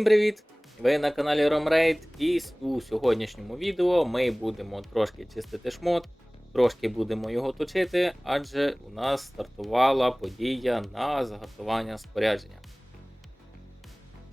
Всім привіт! Ви на каналі RomRaid і у сьогоднішньому відео ми будемо трошки чистити шмот, трошки будемо його точити, адже у нас стартувала подія на заготування спорядження.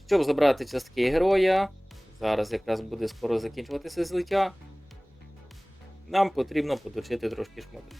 Щоб забрати частки героя, зараз якраз буде скоро закінчуватися злиття, нам потрібно поточити трошки шмоточки.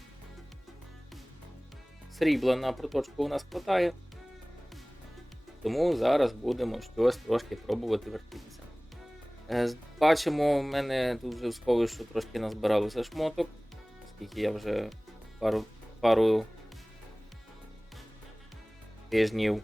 Срібла на проточку у нас хватає. Тому зараз будемо щось трошки пробувати вертітися. Е, Бачимо, в мене тут вже в сховищу трошки назбиралося шмоток, оскільки я вже пару, пару тижнів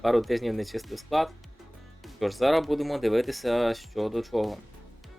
пару тижнів не чистив склад. Тож, зараз будемо дивитися, що до чого.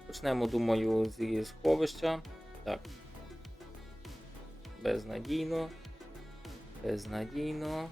Почнемо, думаю, зі сховища. Так. Безнадійно. Безнадійно.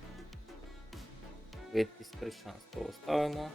Швидкість пришанс ставимо.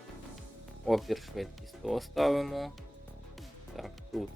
Опір швидкість того ставимо. Так, тут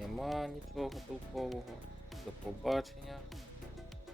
нема нічого толкового. До побачення.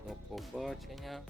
До побачення.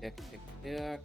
Так, так, так.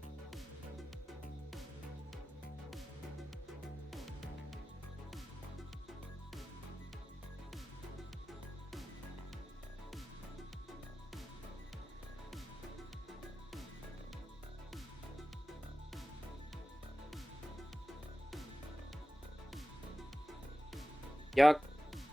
Як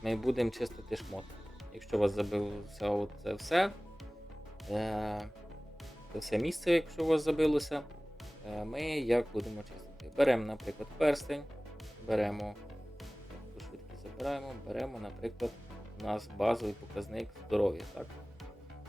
ми будемо чистити шмот? Якщо у вас забилося це все, е, це все місце, якщо у вас забилося, е, ми як будемо чистити? Беремо, наприклад, перстень, беремо швидкість забираємо, беремо, наприклад, у нас базовий показник здоров'я. Так?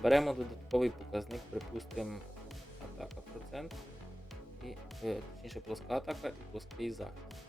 Беремо додатковий показник, припустимо, атака процент, і, е, точніше плоска атака і плоский захист.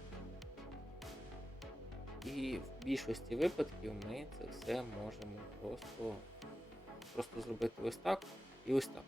І в більшості випадків ми це все можемо просто, просто зробити ось так і ось так.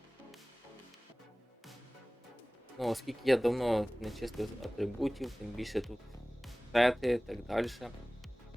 Ну, оскільки я давно не чистив з атрибутів, тим більше тут сети і так далі.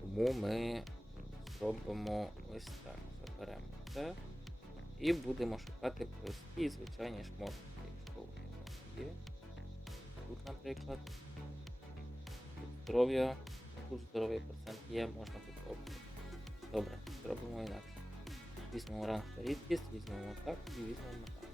Тому ми зробимо ось так. Заберемо це. І будемо шукати прості звичайні шмотки, якщо вони є. Тут, наприклад, здоров'я. Тут здоровий процент є, можна попробувати. Добре, зробимо інакше. Візьмемо ранг та рідкість, візьмемо так і візьмемо так.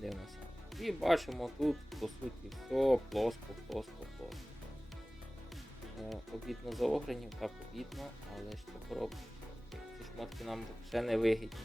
Дивимося. І бачимо тут, по суті, все плоско, плоско, плоско. Е, обідно за огренів, так обідно, але що поробиш? Ці шмотки нам ще не вигідні.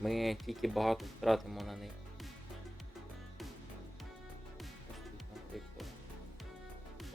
Ми тільки багато втратимо на них.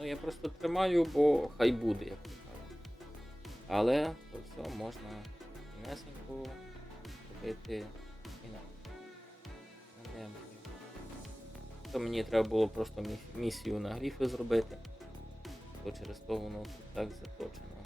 Ну, я просто тримаю, бо хай буде, як то кажуть. Але то все можна інесенько робити інакше. Ну? То мені треба було просто місію на гліфи зробити, то через то воно тут так заточено.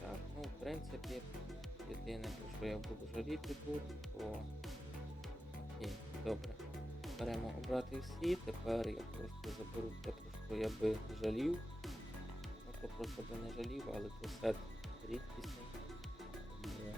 Так, ну, в принципі, єдине, що я буду жаліти тут, то окей, добре. Беремо обрати всі, тепер я просто заберу те, про що я би жалів. Ну, то просто би не жалів, але то сет рідкісний. Тому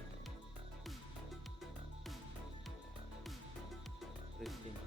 прицільність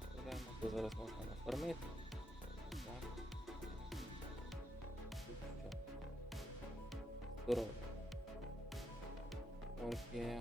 вставляємо, то зараз можна нафармити. Так. Здорово. Окей.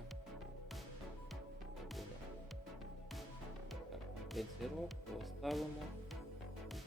5 зірок, ставимо,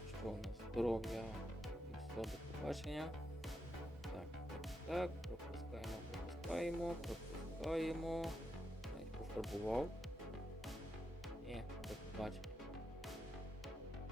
Що у нас? Здоров'я і все, до побачення. Так, так, так, пропускаємо, пропускаємо, пропускаємо. Навіть пофарбував. І до побачення.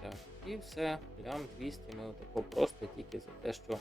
Так, і все, лям 200 ми отако просто тільки за те, що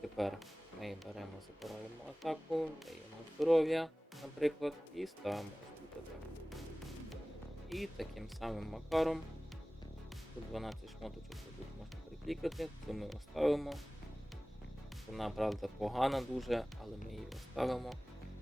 тепер ми беремо, забираємо атаку, даємо здоров'я, наприклад, і ставимо. тут так. І таким самим макаром. Тут 12 шмоточок тут можна приклікати, то ми оставимо. Вона, правда, погана дуже, але ми її оставимо,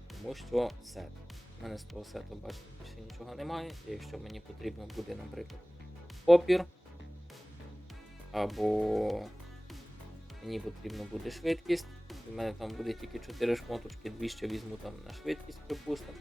тому що сет. У мене з того сету, бачите, більше нічого немає. І якщо мені потрібно буде, наприклад, опір, або мені потрібно буде швидкість, у мене там буде тільки 4 шмоточки, 2 ще візьму там на швидкість, припустимо.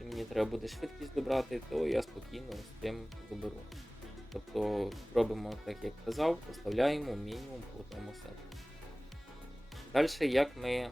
І мені треба буде швидкість добрати, то я спокійно з цим доберу. Тобто робимо так, як казав, поставляємо мінімум по одному сету. Далі, як ми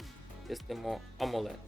чистимо амулети.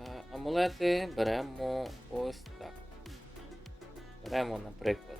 Е, Амулети беремо ось так. Беремо, наприклад,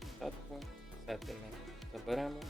спочатку, сети ми заберемо.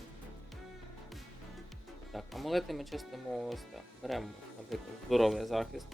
Так, амулети ми чистимо ось так. Беремо, наприклад, здоров'я захист.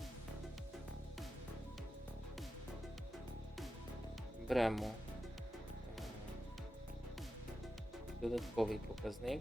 Беремо е, додатковий показник,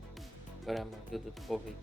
беремо додатковий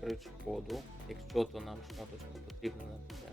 крич коду, якщо то нам шмоточка потрібна на це.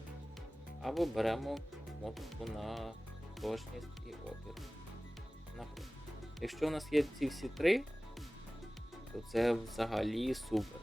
Або беремо шмоточку на точність і опір. Наприклад. Якщо у нас є ці всі три, то це взагалі супер.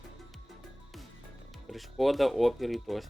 Перешкода, опір і точність.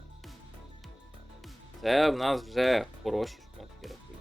Це в нас вже хороші шмотки рахують.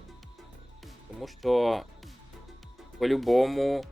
Тому що по-любому,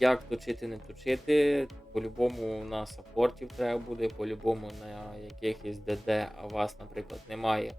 як точити, не точити, по-любому на саппортів треба буде, по-любому на якихось ДД, а вас, наприклад, немає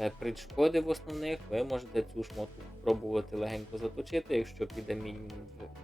е, предшкоди в основних, ви можете цю шмотку спробувати легенько заточити, якщо піде мінімум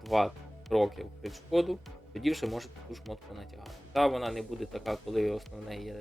2 роки в предшкоду, тоді вже можете ту шмотку натягати. Та вона не буде така, коли основне є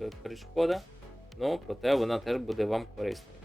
е, предшкода, але проте вона теж буде вам корисною.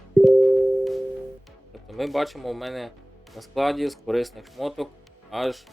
Тобто ми бачимо у мене на складі з корисних шмоток аж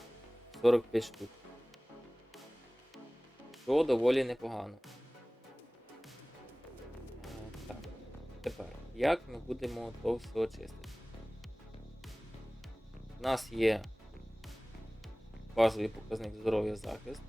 45 штук. Що доволі непогано. Е, Так, тепер, як ми будемо то все чистити? У нас є базовий показник здоров'я захист.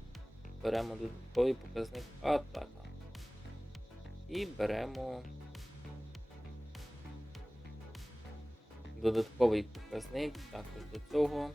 Беремо додатковий показник атака. І беремо додатковий показник також до цього,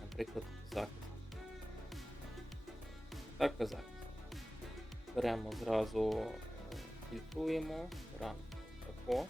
наприклад, захист. Атака захист. Беремо зразу, е, фільтруємо, ран тако.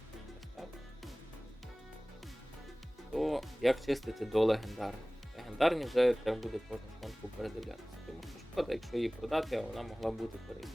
То як чистити до легендарних? Легендарні вже треба буде кожну шмотку передивлятися. Тому що шкода, якщо її продати, вона могла бути корисна.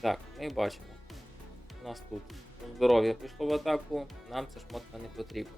Так, ми бачимо. У нас тут здоров'я пішло в атаку, нам ця шмотка не потрібна.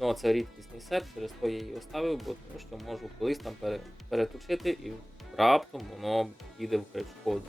Ну, це рідкісний сет, через то я її оставив, бо тому що можу колись там пере, переточити і раптом воно піде в кричкоду.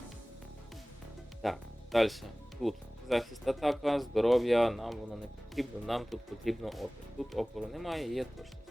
Так, далі. Тут захист атака, здоров'я, нам воно не потрібно, нам тут потрібно опір. Тут опору немає, є точність.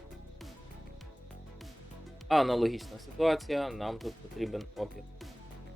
Аналогічна ситуація, нам тут потрібен опір.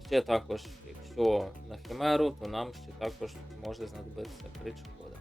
Ще також, якщо на химеру, то нам ще також може знадобитися крич кода.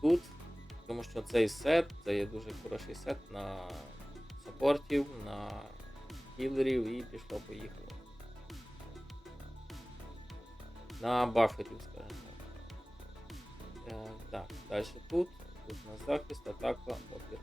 Тут, тому що цей сет, це є дуже хороший сет на саппортів, на хілерів і пішло поїхало. На баферів, скажімо так. Е, так, далі тут, тут у нас захист, атака, опір.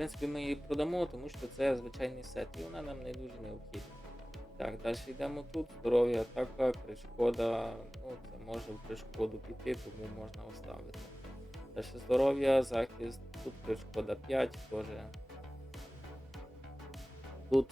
Принципі, ми її продамо, тому що це звичайний сет, і вона нам не дуже необхідна. Так, далі йдемо тут. Здоров'я атака, кришкода. Ну, це може в кришкоду піти, тому можна оставити. Далі здоров'я, захист, тут кришкода 5 теж. Тут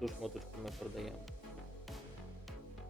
ту шмоточку ми продаємо.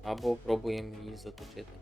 Або пробуємо її заточити.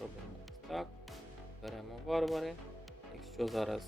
Робимо так. Беремо варвари. Якщо зараз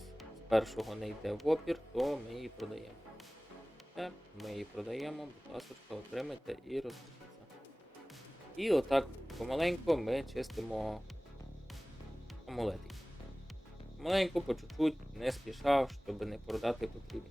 першого не йде в опір, то ми її продаємо. Ми її продаємо, будь ласка, отримайте і розпишіться. І отак помаленьку ми чистимо амулети. Маленько, по чуть-чуть, не спішав, щоб не продати потрібно.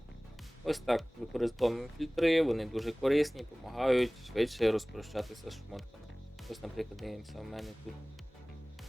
Ось так використовуємо фільтри, вони дуже корисні, допомагають швидше розпрощатися з шмотками. Ось, наприклад, дивимося, у мене тут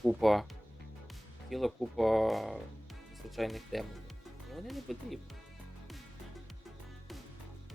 купа, ціла купа звичайних демонів. Вони не потрібні.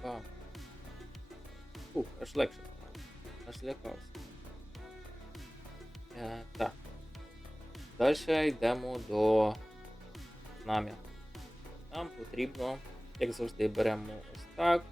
А. Ух, аж легше. Аж лякався. Е, так. Далі йдемо до намір. Нам потрібно, як завжди, беремо ось так.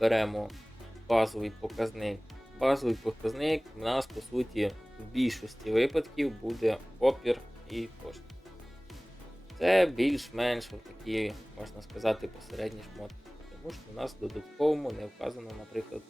Беремо базовий показник. Базовий показник у нас, по суті, в більшості випадків буде опір і точність. Це більш-менш такі, можна сказати, посередні шмотки. Тому що у нас додатковому не вказано, наприклад,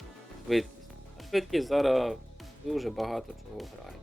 швидкість. А швидкість зараз дуже багато чого грає.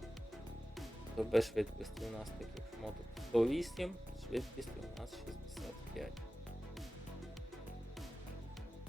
То без швидкості у нас таких шмоток 108, швидкість у нас 65.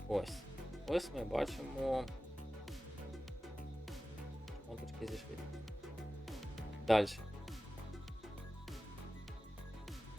Ось. Ось ми бачимо шмоточки зі швидкістю. Далі.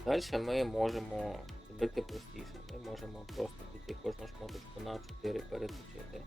Далі ми можемо зробити простіше. Ми можемо просто піти кожну шмоточку на 4 переточити.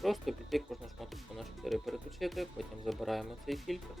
Просто піти кожну шмоточку на 4 переточити, потім забираємо цей фільтр.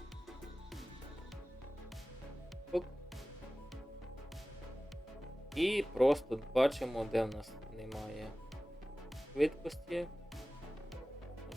І просто бачимо, де в нас немає швидкості,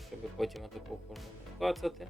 щоб потім таку кожну не клацати.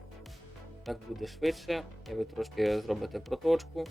Так буде швидше, і ви трошки зробите проточку,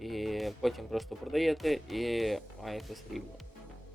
і потім просто продаєте і маєте срібло.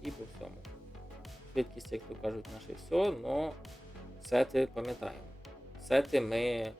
І по всьому. Швидкість, як то кажуть, наше все, але сети пам'ятаємо. Сети ми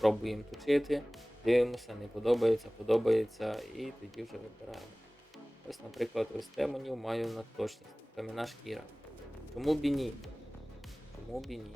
пробуємо точити, дивимося, не подобається, подобається, і тоді вже вибираємо. Ось, наприклад, ось темонів маю на точність. Кам'яна шкіра. Чому б і ні? Чому б і ні?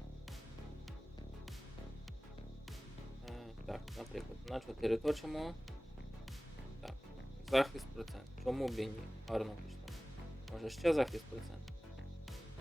Так, наприклад, на 4 точимо. Так. Захист процент. Чому б і ні? Гарно пішло. Може ще захист процент.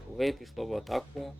Ви пішло в атаку.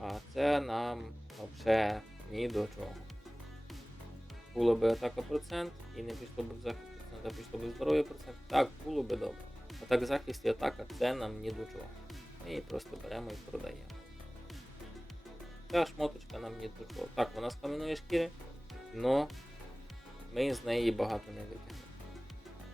А це нам взагалі ні до чого. Було би атака процент і не пішло б в захист процент, а пішло б здоров'я процент. Так, було би добре. А так захист і атака це нам ні до чого. Ми просто беремо і продаємо. Ця шмоточка нам ні до. Так, вона з кам'яної шкіри, але ми з неї багато не витягнемо.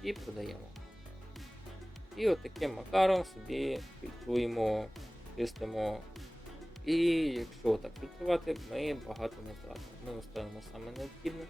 І продаємо. І от таким макаром собі фільтруємо, чистимо. І якщо так фільтрувати, ми багато не втратимо. Ми оставимо саме необхідне.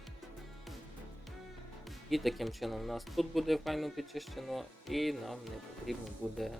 І таким чином у нас тут буде файно підчищено, і нам не потрібно буде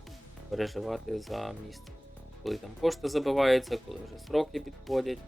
переживати за місце. Коли там пошта забивається, коли вже сроки підходять.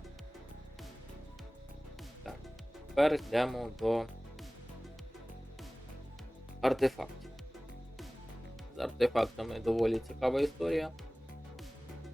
Так, тепер йдемо до артефактів. З артефактами доволі цікава історія.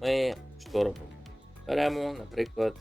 Ми що робимо? Беремо, наприклад,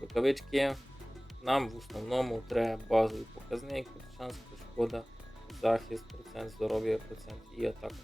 рукавички. Нам в основному треба базовий показник, шанс шкода, захист, процент здоров'я, процент і атака.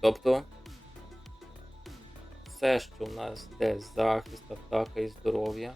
Тобто все, що в нас йде захист, атака і здоров'я,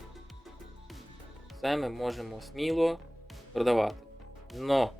все ми можемо сміло продавати. Но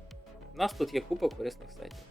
у нас тут є купа корисних сетів.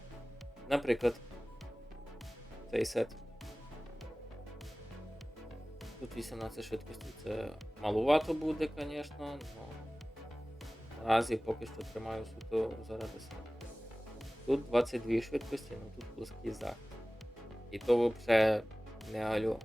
Наприклад, цей сет. Тут 18 швидкості це малувато буде, звісно, але наразі поки що тримаю суто заради себе. Тут 22 швидкості, але тут плоский захист. І то взагалі не альо.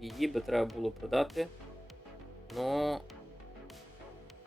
Її би треба було продати. Но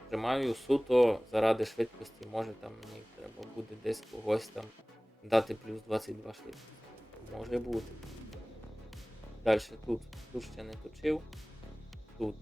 тримаю суто заради швидкості, може там мені треба буде десь когось там дати плюс 22 швидкості. Може бути. Далі тут, тут ще не точив. Тут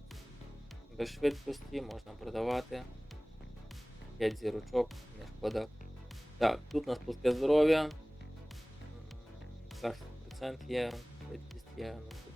без швидкості можна продавати. 5 зірочок, не шкода. Так, тут у нас плоске здоров'я. М, Захист процент є, швидкість є, все.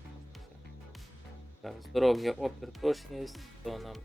Так, здоров'я, опір, точність, то нам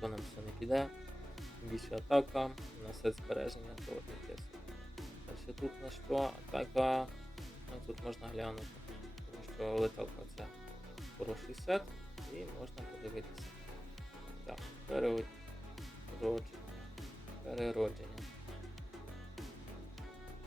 то нам все не піде. Більше атака, на сет збереження, то таке. Далі тут на що? Атака. Ну, тут можна глянути, тому що леталка це хороший сет і можна подивитися. Так, переродження. Переродження.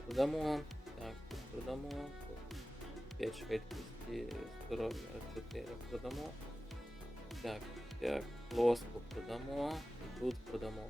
Продамо. Так, тут продамо. 5 швидкості, здоров'я 4 продамо. Так, так, плоско продамо. І тут продамо.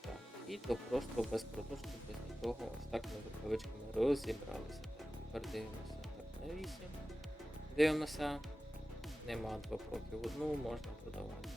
Так, і то просто без проточки, без нічого. Ось так ми з рукавичками розібралися. Так, тепер дивимося. Так, на 8. Дивимося. Нема 2 проки в одну, можна продавати.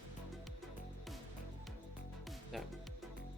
Так,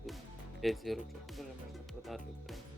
тут 5 зірочок теж можна продати, в принципі.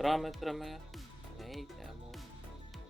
Параметрами ми йдемо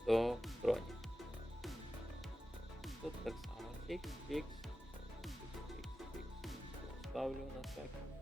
до броні. Тут так само фікс, фікс, фікс, фікс, фікс. Ставлю на всякий.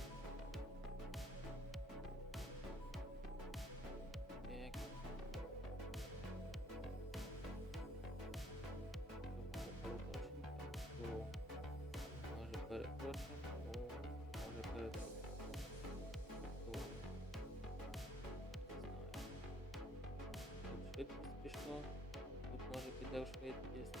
Може піде швидкість.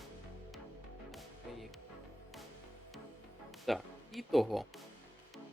Так. Так, і того.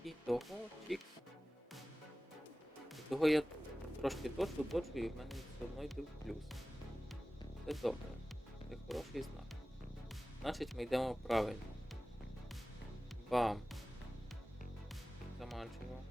І того, чікс. І того я трошки точу, точу, і в мене все одно йде в плюс. Це добре. Це хороший знак. Значить, ми йдемо правильно. Бам. Заманчиво.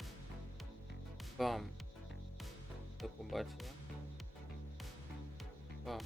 Бам. До побачення. Бам.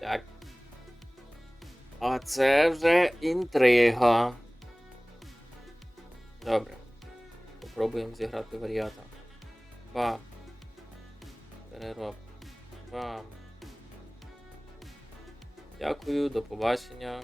Так. А це вже інтрига. Добре. Попробуємо зіграти варіата. Бам. Перероб. Бам. Дякую, до побачення.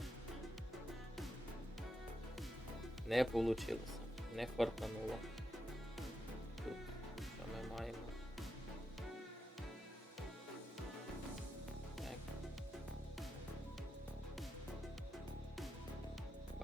Не вийшло. Не фартануло. Тут що ми маємо?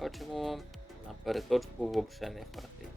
Бачимо, на переточку взагалі не фартить.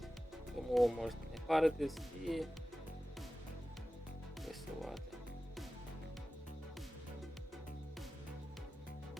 Тому можете не паритись і висувати.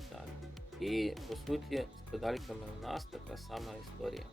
Так. І по суті з педальками у нас така сама історія.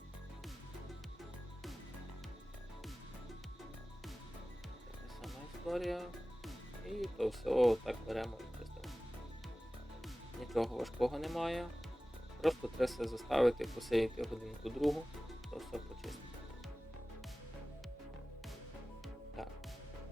Така сама історія. І то все так беремо і чистимо. Нічого важкого немає. Просто треба заставити, посеяти годинку другу, то все почистити. Так,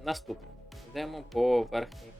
наступне. Йдемо по верхній.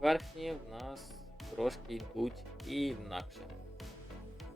Верхні в нас трошки йдуть інакше.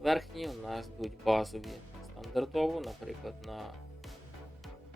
Верхні в нас йдуть базові стандартово, наприклад, на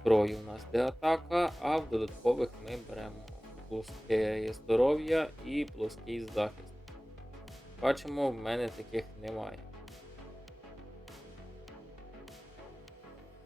зброю у нас де атака, а в додаткових ми беремо плоске здоров'я і плоский захист. Бачимо, в мене таких немає.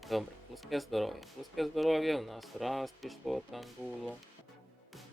Добре, плоске здоров'я. Плоске здоров'я у нас раз пішло, там було.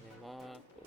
Нема. Тут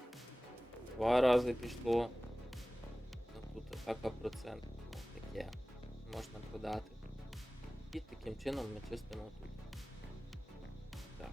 два рази пішло. Ну тут атака процент. Таке. Можна подати. І таким чином ми чистимо тут. Так.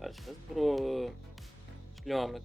Далі зброю. Шльомик.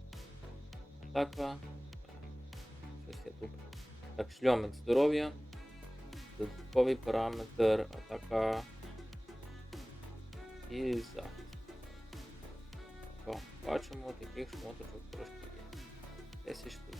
Атака. Щось я тут. Так, шльомик здоров'я. Додатковий параметр атака і захист. О, бачимо, таких шмоточок трошки є. 10 штук.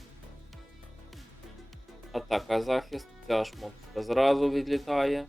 Атака захист, ця шмоточка зразу відлітає.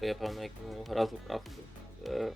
То я певно, як разу крафтив е,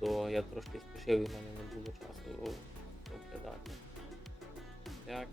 то я трошки спішив і в мене не було часу. Так.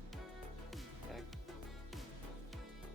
Так.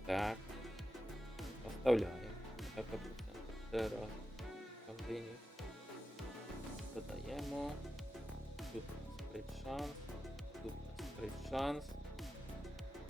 Так. Оставляємо. Так, процент. Це раз. Додаємо. Тут у нас крит шанс. Тут у нас крит шанс.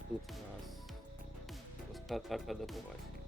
Тут у нас проста атака до побачення.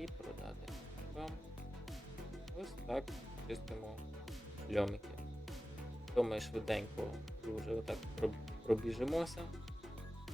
І продати. Бам. Ось так чистимо шльомики. То ми швиденько дуже отак проб- пробіжимося.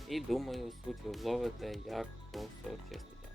І думаю, суть ви вловите, як то все чистити.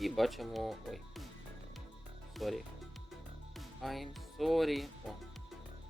І бачимо. Ой. Sorry. I'm sorry. О,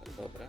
так добре.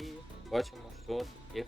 І бачимо, що таких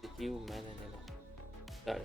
світів в мене немає. Далі.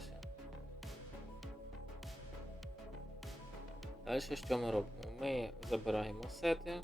Далі що ми робимо? Ми забираємо сети.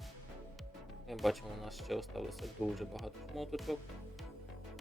Ми бачимо, у нас ще залишилося дуже багато шмоточок.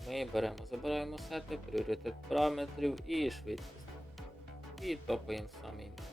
Ми беремо, забираємо сети, пріоритет параметрів і швидкість. І топаємо в самий низ.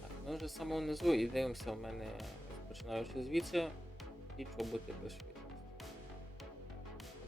Так, ми вже з самого низу і дивимося, у мене починаючи звідси, і чоботи без швидкості.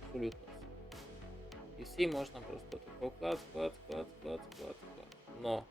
Абсолютно. І всі можна просто тако клац, клац, клац, клац, клац, клац. Но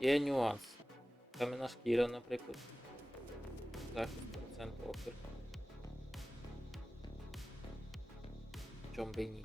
є нюанси. Кам'яна шкіра, наприклад. Захист опір. Чом би ні.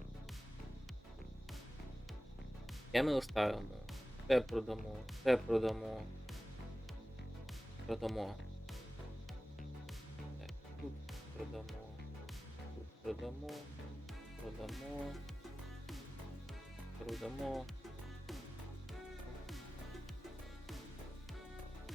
Ми оставимо? Це продамо, це продамо. Продамо. Так, тут продамо. Тут продамо. Продамо. Продамо.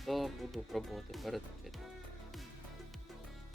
То буду пробувати переточити.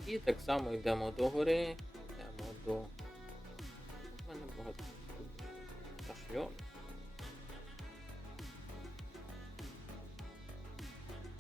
І так само йдемо до гори, йдемо до. У мене багато та.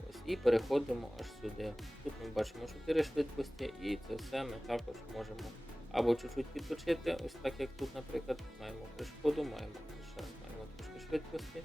Ось, і переходимо аж сюди. Тут ми бачимо 4 швидкості, і це все ми також можемо або чуть-чуть підточити, ось так як тут, наприклад, маємо перешкоду, маємо ще раз маємо трошки швидкості.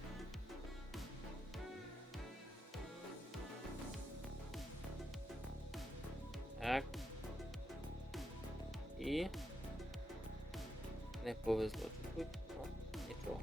Не повезло чуть-чуть, ну нічого.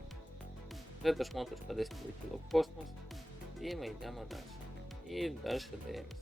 Це шмоточка десь полетіла в космос. І ми йдемо далі. І далі дивимося.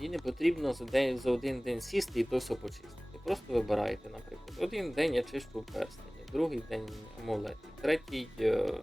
І не потрібно за, день, за один день сісти і то почистити. Просто вибираєте, наприклад, один день я чищу перстені, другий день амулет, третій е,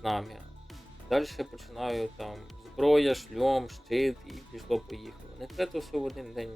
знам'я. Далі починаю там зброя, шльом, щит і пішло-поїхало. Не треба все в один день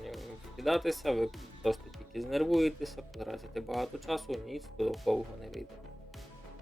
вкидатися, ви просто тільки знервуєтеся, потратите багато часу, ніч додаткового не вийде.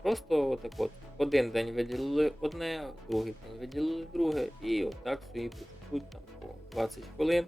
Просто отак от, один день виділили одне, другий день виділили друге, і отак собі по чуть-чуть там по 20 хвилин,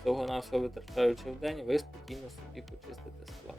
всього на все витрачаючи в день, ви спокійно собі почистите склад.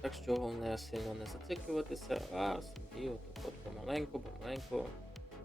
Так що головне сильно не зациклюватися, а собі от помаленьку, помаленьку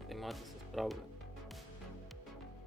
займатися справою.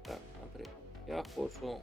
Так, наприклад, я хочу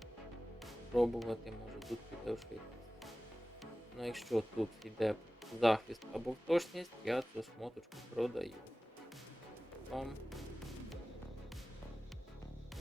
пробувати, може тут піде в швидкість. Ну якщо тут йде захист або точність, я цю шмоточку продаю. Вам.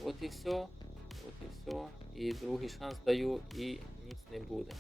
От і все. От і все. І другий шанс даю і ніц не буде.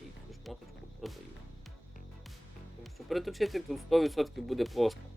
І цю шмоточку продаю. Тому що переточити тут 100% буде плоско.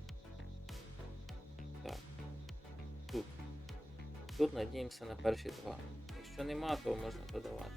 Тут надіємося на перші два. Якщо нема, то можна додавати.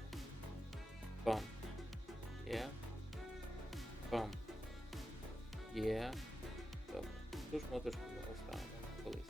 Бам. Є. Бам. Є. Добре. Ту шмоточку ми оставимо колись.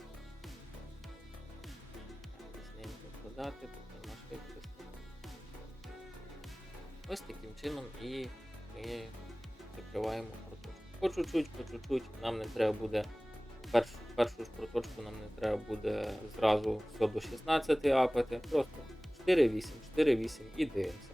Пісненько продати, тут нема швидкості. Ось таким чином і ми закриваємо проточку. По чуть-чуть, по чуть-чуть. Нам не треба буде першу, першу ж проточку нам не треба буде зразу все до 16 апати. Просто 4-8, 4-8 і дивимося.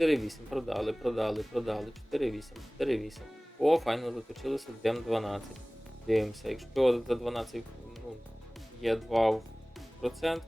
4-8 продали, продали, продали, 4-8, 4-8. О, файно заточилося, йдемо 12. Дивимося. Якщо за 12 ну, є 2%,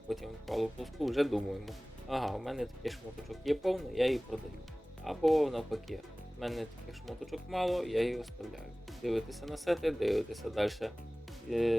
потім впало в вже думаємо. Ага, у мене таких шмоточок є повно, я її продаю. Або навпаки, в мене таких шмоточок мало, я її оставляю. Дивитися на сети, дивитися далі,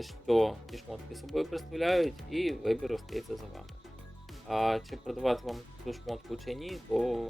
що ті шмотки собою представляють, і вибір остається за вами. А чи продавати вам цю шмотку чи ні, то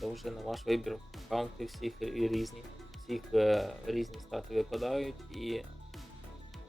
це вже на ваш вибір. Аккаунти всіх різні, всіх е, різні стати випадають, і,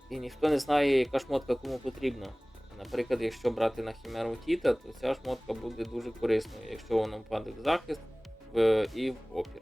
і ніхто не знає, яка шмотка кому потрібна. Наприклад, якщо брати на Хімеру Тіта, то ця шмотка буде дуже корисною, якщо вона впаде в захист в, і в опір.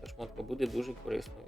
Ця шмотка буде дуже корисною.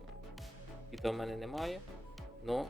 Тіта в мене немає, але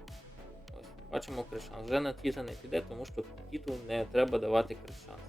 ось, бачимо кришанс. Вже на Тіта не піде, тому що Тіту не треба давати кришанс.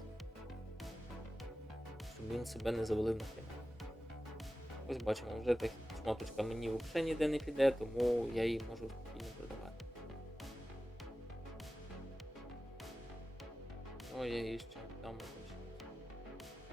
Щоб він себе не завалив на Хімеру. Ось бачимо, вже та шмоточка мені взагалі ніде не піде, тому я її можу спокійно продавати. Ой, я її ще там лишився.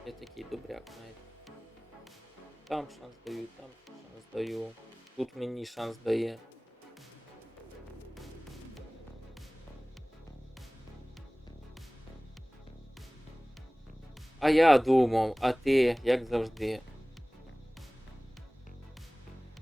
Я такий добряк, знаєте. Там шанс даю, там шанс даю. Тут мені шанс дає. А я думав, а ти, як завжди.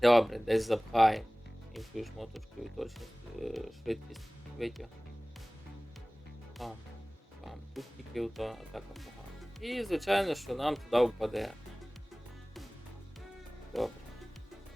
Добре, десь запхай іншою шмоточкою точно е, швидкість витяг. Пам, пам. Тут тільки ото атака погана. І, звичайно, що нам туди впаде. Добре.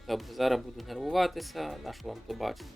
Добре, зараз буду нервуватися, на що вам то бачити.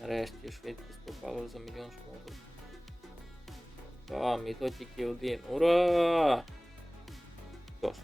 Нарешті швидкість попала за мільйон шмоток. Там, і то тільки один. Ура! Що ж.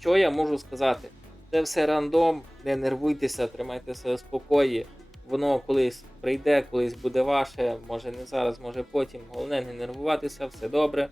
Що я можу сказати? Це все рандом, не нервуйтеся, тримайтеся в спокої. Воно колись прийде, колись буде ваше, може не зараз, може потім. Головне не нервуватися, все добре.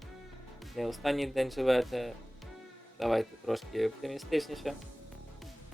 Не останній день живете. Давайте трошки оптимістичніше.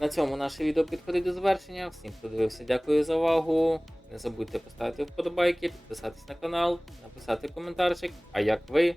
На цьому наше відео підходить до завершення. Всім, хто дивився, дякую за увагу. Не забудьте поставити вподобайки, підписатись на канал, написати коментарчик. А як ви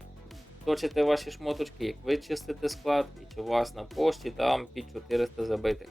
точите ваші шмоточки, як ви чистите склад, і чи у вас на пошті там під 400 забитих.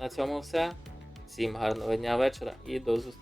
На цьому все. Всім гарного дня вечора і до зустрічі.